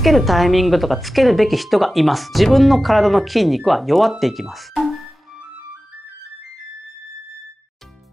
つけるタイミングとかつけるべき人がいます。自分の体の筋肉は弱っていきます。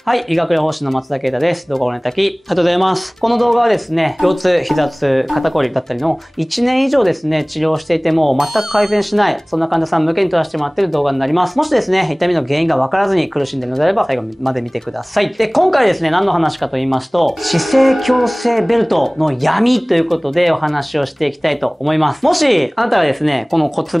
はい、医学療法士の松田啓太です。動画をご覧いただき、ありがとうございます。この動画はですね、腰痛、膝痛、肩こりだったりの1年以上ですね、治療していても全く改善しない、そんな患者さん向けに撮らせてもらっている動画になります。もしですね、痛みの原因がわからずに苦しんでいるのであれば、最後まで見てください。で、今回ですね、何の話かと言いますと、姿勢矯正ベルトの闇ということでお話をしていきたいと思います。もし、あなたがですね、この骨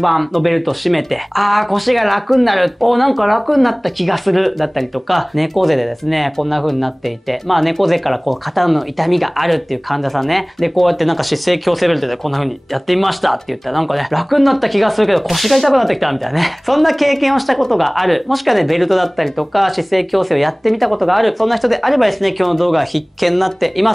盤のベルトを締めて、あー、腰が楽になる、おーなんか楽になった気がする、だったりとか、猫背でですね、こんな風になっていて、まあ猫背からこう肩の痛みがあるっていう患者さんね。で、こうやってなんか姿勢矯正ベルトでこんな風にやってみましたって言ったらなんかね、楽になった気がするけど腰が痛くなってきたみたいなね。そんな経験をしたことがある。もしくはね、ベルトだったりとか姿勢矯正をやってみたことがある。そんな人であればですね、今日の動画は必見になっていま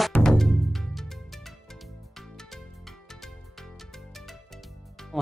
す。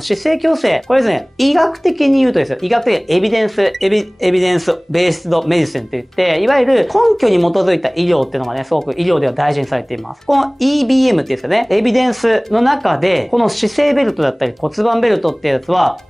姿勢矯正、これですね、医学的に言うとですよ、医学的エビデンス、エビ、エビデンスベースドメディシンって言って、いわゆる根拠に基づいた医療っていうのがね、すごく医療では大事にされています。この EBM って言うんですよね、エビデンスの中で、この姿勢ベルトだったり骨盤ベルトってやつは、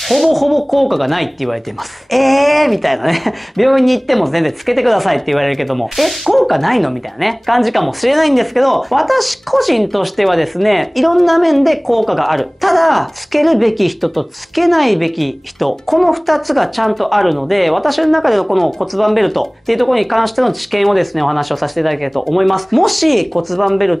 ほぼほぼ効果がないって言われています。えーみたいなね。病院に行っても全然つけてくださいって言われるけども、え、効果ないの？みたいなね、感じかもしれないんですけど、私個人としてはですね、いろんな面で効果がある。ただ、つけるべき人とつけないべき人、この二つがちゃんとあるので、私の中でのこの骨盤ベルトっていうところに関しての知見をですね、お話をさせていただけると思います。もし骨盤ベル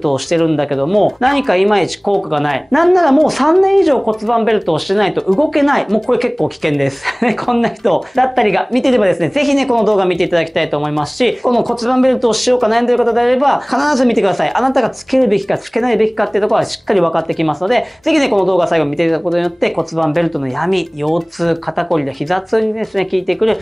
トをしてるんだけども、何かいまいち効果がない。なんならもう3年以上骨盤ベルトをしてないと動けない。もうこれ結構危険です。こんな人だったりが見てればですね、ぜひね、この動画見ていただきたいと思いますし、この骨盤ベルトをしようか悩んでる方であれば、必ず見てください。あなたがつけるべきかつけないべきかっていうところはしっかり分かってきますので、ぜひね、この動画最後見ていただくことによって骨盤ベルトの闇、腰痛、肩こりで膝痛にですね、効いてくる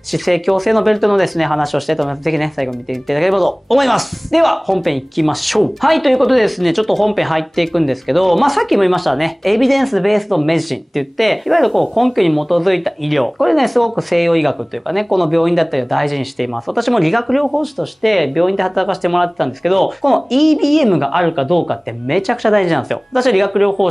姿勢矯正のベルトのですね、話をしたいと思います。ぜひね、最後見ていただければと思います。では、本編行きましょう。はい、ということでですね、ちょっと本編入っていくんですけど、まあ、さっきも言いましたね、エビデンスベースドメディシンって言って、いわゆるこう根拠に基づいた医療、これね、すごく西洋医学というかね、この病院だったりを大事にしています。私も理学療法士として病院で働かせてもらってたんですけど、この EBM があるかどうかってめちゃくちゃ大事なんですよ。私は理学療法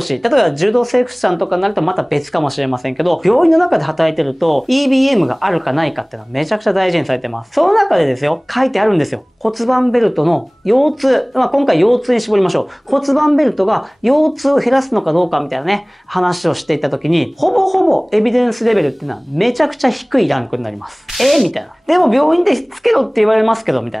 士、例えば柔道整復師さんとかになるとまた別かもしれませんけど、病院の中で働いてると EBM があるかないかっていうのはめちゃくちゃ大事にされてます。その中でですよ、書いてあるんですよ。骨盤ベルトの腰痛、まあ、今回腰痛に絞りましょう。骨盤ベルトが腰痛を減らすのかどうかみたいなね、話をしていた時に、ほぼほぼエビデンスレベルっていうのはめちゃくちゃ低いランクになります。え？ー、みたいな。でも病院でつけろって言われますけど、みた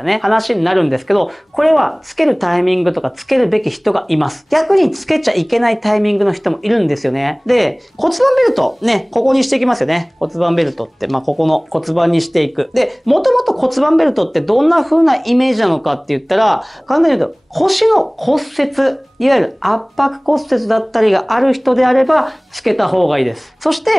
いなね、話になるんですけど、これはつけるタイミングとかつけるべき人がいます。逆につけちゃいけないタイミングの人もいるんですよね。で、骨盤ベルト、ね、ここにしていきますよね。骨盤ベルトって、まあ、ここの骨盤にしていく。で、もともと骨盤ベルトってどんな風なイメージなのかって言ったら、簡単に言うと、腰の骨折、いわゆる圧迫骨折だったりがある人であれば、つけた方がいいです。そして、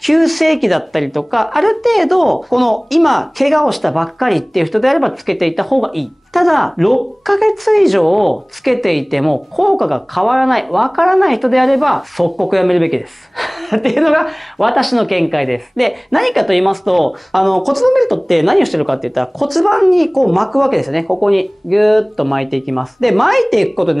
急性期だったりとか、ある程度、この今、怪我をしたばっかりっていう人であれば、つけていた方がいい。ただ、6ヶ月以上つけていても効果が変わらない、わからない人であれば、即刻やめるべきです。っていうのが私の見解です。で、何かと言いますと、あの、骨盤ベルトって何をしてるかって言ったら骨盤にこう巻くわけですよね。ここにぎゅーっと巻いていきます。で、巻いていくことで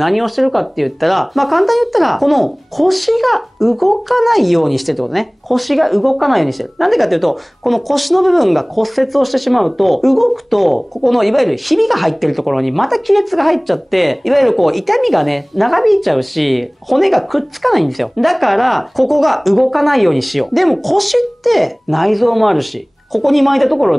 何をしてるかって言ったら、まあ簡単に言ったら、この腰が動かないようにしてるってことね。腰が動かないようにしてる。なんでかっていうと、この腰の部分が骨折をしてしまうと、動くと、ここのいわゆるひびが入ってってるところにまた亀裂が入っちゃって、いわゆるこう痛みがね、長引いちゃうし、骨がくっつかないんですよ。だから、ここが動かないようにしよう。でも腰って内臓もあるし、ここに巻いたところ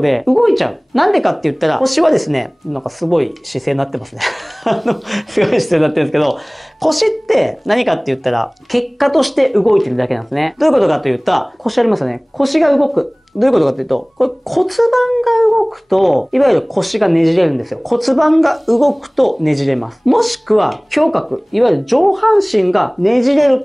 で動いちゃう。なんでかって言ったら、腰はですね、なんかすごい姿勢になってますね。あの、すごい姿勢になってるんですけど、腰って何かって言ったら、結果として動いてるだけなんですね。どういうことかと言ったら、腰ありますよね。腰が動く。どういうことかというと、これ骨盤が動くと、いわゆる腰がねじれるんですよ。骨盤が動くとねじれます。もしくは、胸郭、いわゆる上半身がねじれる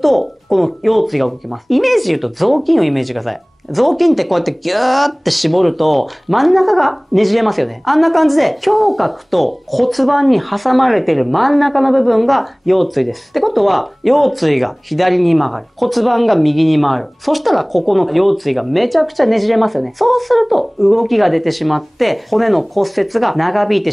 と、この腰椎が動きます。イメージで言うと雑巾をイメージください。雑巾ってこうやってギューって絞ると真ん中がねじれますよね。あんな感じで胸郭と骨盤に挟まれている真ん中の部分が腰椎です。ってことは腰椎が左に曲がる。骨盤が右に回る。そしたらここの腰椎がめちゃくちゃねじれますよね。そうすると動きが出てしまって骨の骨折が長引いて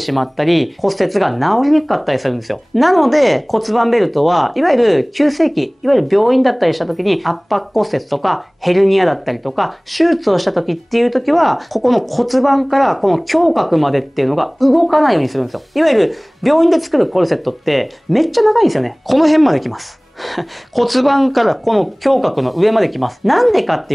しまったり骨折が治りにくかったりするんですよ。なので骨盤ベルトはいわゆる急性期、いわゆる病院だったりした時に圧迫骨折とかヘルニアだったりとか手術をした時っていう時はここの骨盤からこの胸郭までっていうのが動かないようにするんですよ。いわゆる病院で作るコルセットってめっちゃ長いんですよね。この辺まで来ます。骨盤からこの胸郭の上まで来ます。なんでかって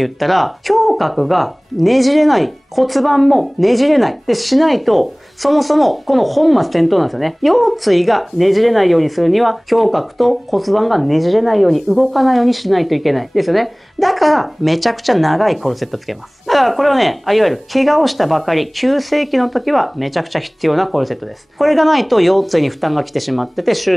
言ったら、胸郭がねじれない、骨盤もねじれない。で、しないと、そもそもこの本末転倒なんですよね。腰椎がねじれないようにするには、胸郭と骨盤がねじれないように動かないようにしないといけない。ですよね。だから、めちゃくちゃ長いコルセットつけます。だからこれはね、いわゆる怪我をしたばかり、急性期の時はめちゃくちゃ必要なコルセットです。これがないと腰椎に負担が来てしまってて、手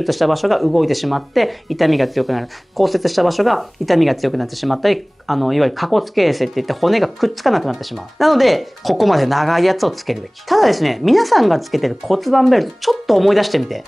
術した場所が動いてしまって、痛みが強くなる。骨折した場所が痛みが強くなってしまったり、あの、いわゆる下骨形成って言って骨がくっつかなくなってしまう。なので、ここまで長いやつをつけるべき。ただですね、皆さんがつけてる骨盤ベルト、ちょっと思い出してみて。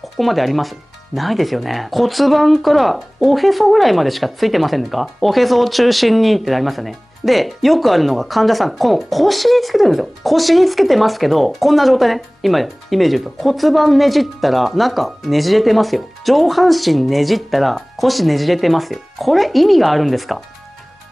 ここまであります？ないですよね。骨盤からおへそぐらいまでしかついてませんか？おへそを中心にってなりますよね。で、よくあるのが患者さん、この腰につけてるんですよ。腰につけてますけど、こんな状態ね。今、イメージ言うと。骨盤ねじったら、中ねじれてますよ。上半身ねじったら、腰ねじれてますよ。これ意味があるんですか？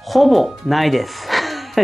ほぼないです。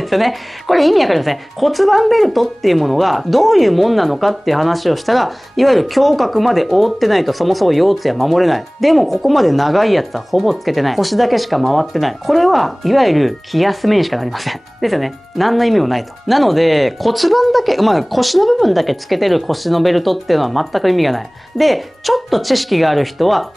ですよね。これ意味わかりません、骨盤ベルトっていうものがどういうもんなのかっていう話をしたら、いわゆる胸郭まで覆ってないとそもそも腰椎は守れない。でもここまで長いやつはほぼつけてない。腰だけしか回ってない。これはいわゆる気休めにしかなりません。ですよね。何の意味もないと。なので骨盤だけ、まあ腰の部分だけつけてる腰のベルトっていうのは全く意味がない。で、ちょっと知識がある人は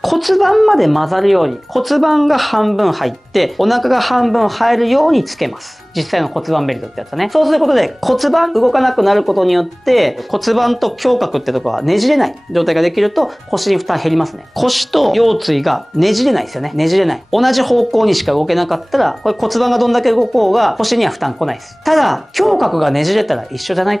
骨盤まで混ざるように骨盤が半分入ってお腹が半分入るようにつけます。実際の骨盤ベルトってやつだね。そうすることで骨盤動かなくなることによって骨盤と胸郭ってとこはねじれない状態ができると腰に負担減りますね。腰と腰椎がねじれないですよね。ねじれない。同じ方向にしか動けなかったら、これ骨盤がどんだけ動こうが腰には負担来ないです。ただ、胸郭がねじれたら一緒じゃないっ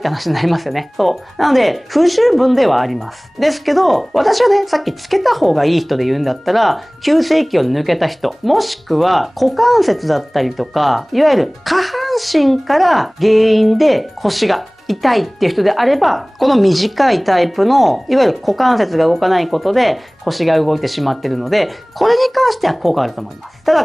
て話になりますよね。そう。なので、不十分ではあります。ですけど、私はね、さっきつけた方がいい人で言うんだったら、急性期を抜けた人、もしくは股関節だったりとか、いわゆる下身から原因で腰が痛いっていう人であれば、この短いタイプの、いわゆる股関節が動かないことで腰が動いてしまってるので、これに関しては効果あると思います。ただ、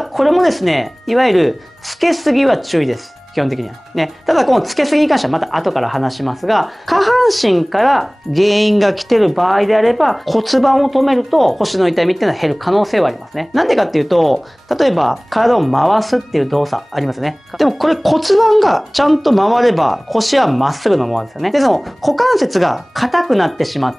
これもですね、いわゆる、つけすぎは注意です。基本的には。ね。ただこのつけすぎに関してはまた後から話しますが、下半身から原因が来てる場合であれば、骨盤を止めると腰の痛みっていうのは減る可能性はありますね。なんでかっていうと、例えば体を回すっていう動作ありますね。でもこれ骨盤がちゃんと回れば腰はまっすぐのままですよね。で、その股関節が硬くなってしまっ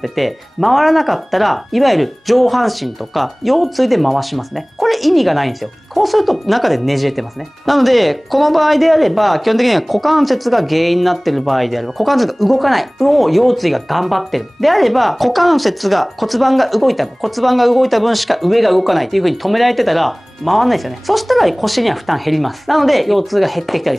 てて、回らなかったら、いわゆる上半身とか腰椎で回しますね。これ意味がないんですよ。こうすると中でねじれてますね。なので、この場合であれば、基本的には股関節が原因になっている場合であれば、股関節が動かないを腰椎が頑張ってる。であれば、股関節が、骨盤が動いた分、骨盤が動いた分しか上が動かないというふうに止められてたら、回らないですよね。そしたら腰には負担減ります。なので、腰痛が減ってきたり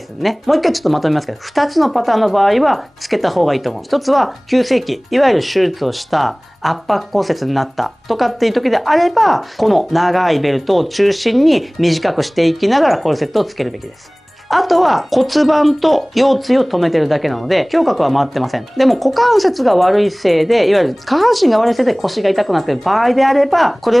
するね。もう一回ちょっとまとめますけど、二つのパターンの場合は、つけた方がいいと思う。一つは、急性期、いわゆる手術をした圧迫骨折になったとかっていう時であれば、この長いベルトを中心に短くしていきながらコルセットをつけるべきです。あとは骨盤と腰椎を止めてるだけなので、胸郭は回ってません。でも股関節が悪いせいで、いわゆる下半身が悪いせいで腰が痛くなってる場合であれば、これ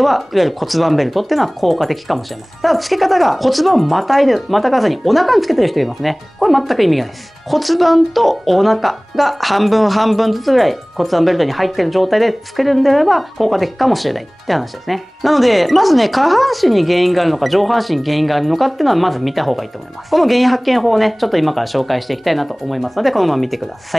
はいわゆる骨盤ベルトっていうのは効果的かもしれません。ただ付け方が骨盤をまたいで、またがずにお腹につけてる人いますね。これ全く意味がないです。骨盤とお腹が半分半分ずつぐらい骨盤ベルトに入ってる状態で作るんであれば効果的かもしれないって話ですね。なので、まずね、下半身に原因があるのか上半身に原因があるのかっていうのはまず見た方がいいと思います。この原因発見法をね、ちょっと今から紹介していきたいなと思いますので、このまま見てくださ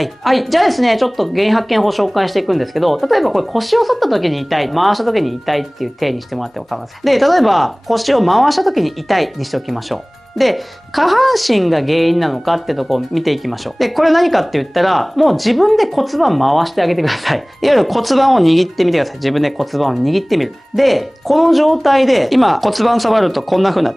い。はい。じゃあですね、ちょっと原因発見法を紹介していくんですけど、例えばこれ腰を反った時に痛い、回した時に痛いっていう体にしてもらっても構いません。で、例えば腰を回した時に痛いにしておきましょう。で、下半身が原因なのかってとこを見ていきましょう。で、これ何かって言ったら、もう自分で骨盤回してあげてください。いわゆる骨盤を握ってみてください。自分で骨盤を握ってみる。で、この状態で、今骨盤触るとこんな風になっ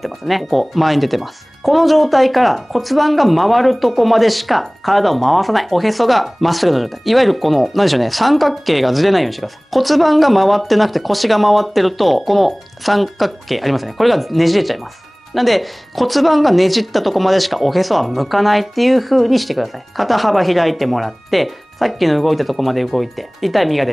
てますね。ここ、前に出てます。この状態から骨盤が回るとこまでしか体を回さない。おへそがまっすぐの状態。いわゆるこの、何でしょうね、三角形がずれないようにしてください。骨盤が回ってなくて腰が回ってると、この三角形ありますね。これがねじれちゃいます。なんで骨盤がねじったとこまでしかおへそは向かないっていう風にしてください。肩幅開いてもらって、さっきの動いたとこまで動いて、痛い身が出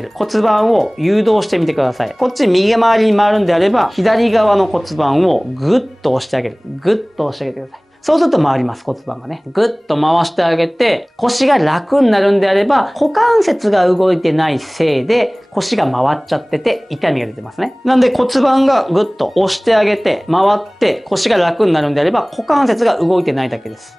る。骨盤を誘導してみてください。こっち右回りに回るんであれば、左側の骨盤をぐっと押してあげる。ぐっと押してあげてください。そうすると回ります、骨盤がね。ぐっと回してあげて、腰が楽になるんであれば、股関節が動いてないせいで、腰が回っちゃってて痛みが出てますね。なんで骨盤がぐっと押してあげて回って腰が楽になるんであれば股関節が動いてないだけです。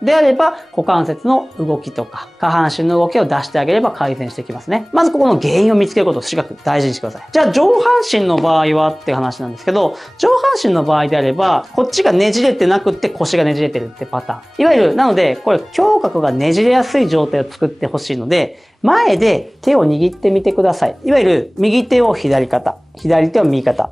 であれば股関節の動きとか下半身の動きを出してあげれば改善してきますね。まずここの原因を見つけることをしかく大事にしてください。じゃあ上半身の場合はって話なんですけど上半身の場合であればこっちがねじれてなくって腰がねじれてるってパターン。いわゆるなのでこれ胸郭がねじれやすい状態を作ってほしいので前で手を握ってみてください。いわゆる右手を左肩、左手を右肩。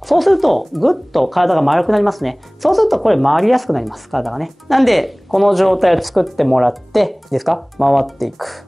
そうするとぐっと体が丸くなりますね。そうするとこれ回りやすくなります。体がね。なんで、この状態を作ってもらって、いいですか？回っていく。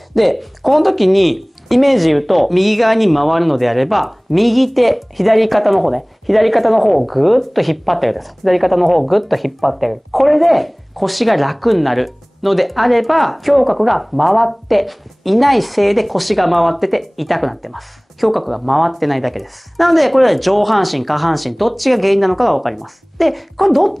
で、この時にイメージ言うと、右側に回るのであれば、右手、左肩の方ね、左肩の方をぐーっと引っ張ってあげてください。左肩の方をぐっと引っ張ってあげる。これで腰が楽になる。のであれば、胸郭が回っていないせいで腰が回ってて痛くなってます。胸郭が回ってないだけです。なので、これは上半身、下半身、どっちが原因なのかがわかります。で、これどっ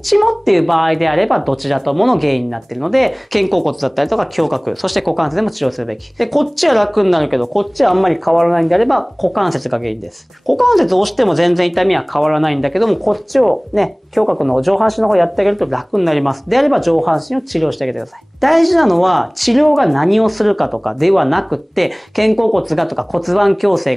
ちもっていう場合であれば、どちらともの原因になってるので、肩甲骨だったりとか胸郭、そして股関節でも治療するべき。で、こっちは楽になるけど、こっちはあんまり変わらないんであれば、股関節が原因です。股関節を押しても全然痛みは変わらないんだけども、こっちをね、胸郭の上半身の方やってあげると楽になります。であれば上半身を治療してあげてください。大事なのは治療が何をするかとかではなくって、肩甲骨がとか骨盤矯正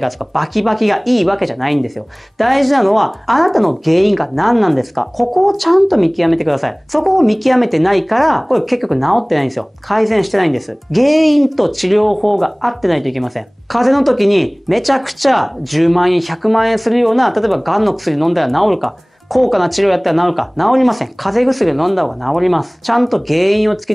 がとかバキバキがいいわけじゃないんですよ。大事なのはあなたの原因が何なんですかここをちゃんと見極めてください。そこを見極めてないから、これ結局治ってないんですよ。改善してないんです。原因と治療法が合ってないといけません。風邪の時にめちゃくちゃ10万円、100万円するような、例えば癌の薬飲んだら治るか。高価な治療やったら治るか治りません。風邪薬を飲んだ方が治ります。ちゃんと原因を突き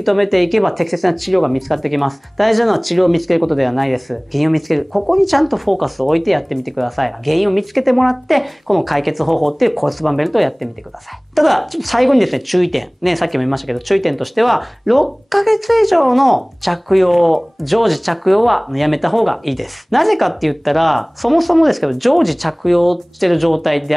止めていけば適切な治療が見つかってきます。大事なのは治療を見つけることではないです。原因を見つける。ここにちゃんとフォーカスを置いてやってみてください。原因を見つけてもらって、この解決方法っていう骨盤ベルトをやってみてください。ただ、ちょっと最後にですね、注意点。ね、さっきも言いましたけど、注意点としては、6ヶ月以上の着用、常時着用はやめた方がいいです。なぜかって言ったら、そもそもですけど、常時着用してる状態で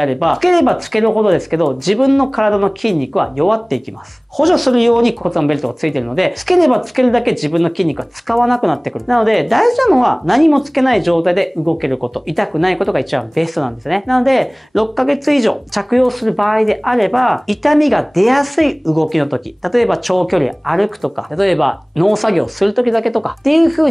あれば、つければつけるほどですけど、自分の体の筋肉は弱っていきます。補助するように骨盤ベルトがついてるので、つければつけるだけ自分の筋肉は使わなくなってくる。なので、大事なのは何もつけない状態で動けること、痛くないことが一番ベストなんですね。なので、6ヶ月以上着用する場合であれば、痛みが出やすい動きの時、例えば長距離歩くとか、例えば農作業する時だけとか、っていう風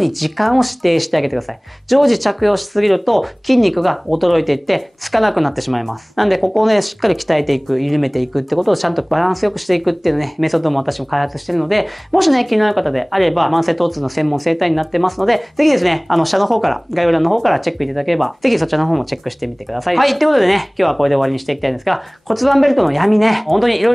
に時間を指定してあげてください。常時着用しすぎると筋肉が衰えていってつかなくなってしまいます。なんで、ここをね、しっかり鍛えていく、緩めていくってことをちゃんとバランスよくしていくっていうね、メソッドも私も開発してるので、もしね、気になる方であれば、慢性疼痛の専門生態になってますので、ぜひですね、あの、下の方から、概要欄の方からチェックいただければ、ぜひそちらの方もチェックしてみてください。はい、ということでね、今日はこれで終わりにしていきたいんですが、骨盤ベルトの闇ね、本当に色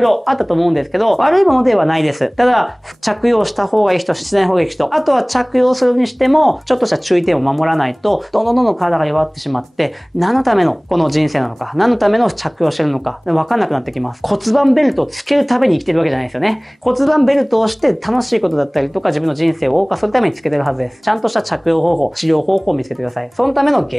々あったと思うんですけど、悪いものではないです。ただ、着用した方がいい人、しない方がいい人、あとは着用するにしても、ちょっとした注意点を守らないと、どんどんどんどん体が弱ってしまって、何のためのこの人生なのか、何のための着用してるのか、わかんなくなってきます。骨盤ベルトをつけるために生きてるわけじゃないですよね。骨盤ベルトをして楽しいことだったりとか自分の人生を謳歌するためにつけてるはずです。ちゃんとした着用方法、治療方法を見つけてください。そのための原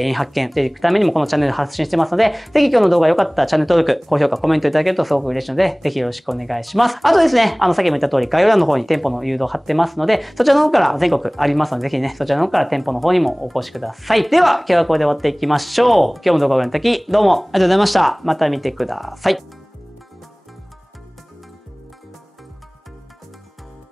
因発見していくためにもこのチャンネル発信してますので、ぜひ今日の動画良かったらチャンネル登録、高評価、コメントいただけるとすごく嬉しいので、ぜひよろしくお願いします。あとですね、あの、さっきも言った通り概要欄の方に店舗の誘導貼ってますので、そちらの方から全国ありますので、ぜひね、そちらの方から店舗の方にもお越しください。では、今日はこれで終わっていきましょう。今日も動画をご覧いただき、どうもありがとうございました。また見てください。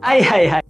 はいはいはい。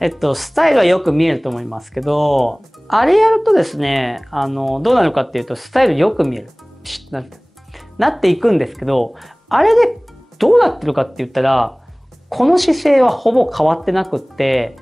えっと、スタイルはよく見えると思いますけど、あれやるとですね、あの、どうなるかっていうと、スタイルよく見える。なっていくんですけど、あれでどうなってるかって言ったら、この姿勢はほぼ変わってなくって、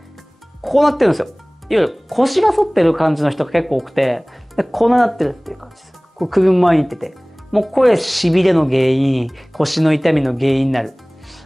こうなってるんですよ。いわゆる腰が反ってる感じの人が結構多くて、こうなってるっていう感じです。こう首前に行ってて。もうこれ痺れの原因、腰の痛みの原因になる。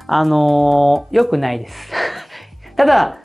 あのー、良くないです。ただ、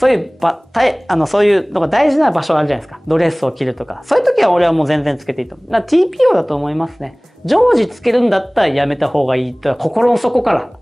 そういうば、たいあの、そういうのが大事な場所があるじゃないですか。ドレスを着るとか。そういう時は俺はもう全然つけていいと思う。TPO だと思いますね。常時つけるんだったらやめた方がいいとは心の底から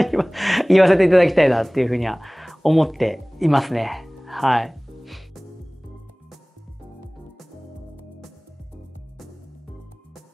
言わせていただきたいなっていうふうには思っていますね。はい。